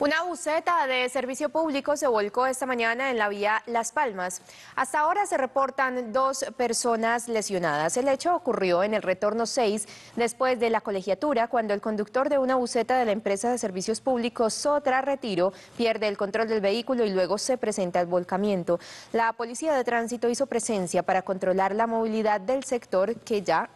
Una buceta de servicio público se volcó esta mañana en la vía Las Palmas. Hasta ahora se reportan dos personas lesionadas. El hecho ocurrió en el retorno 6 después de la colegiatura cuando el conductor de una buceta de la empresa de servicios públicos Sotra Retiro pierde el control del vehículo y luego se presenta el volcamiento. La policía de tránsito hizo presencia para controlar la movilidad del sector que ya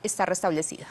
está restablecida.